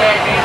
Yeah.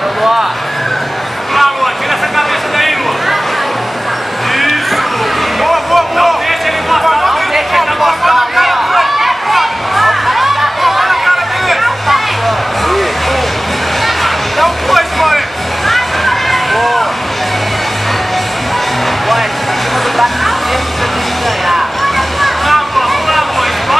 肉多。啊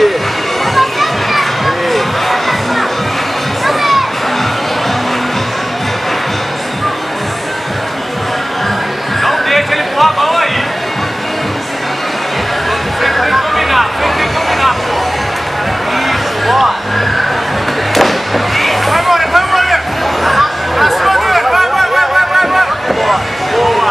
Respira,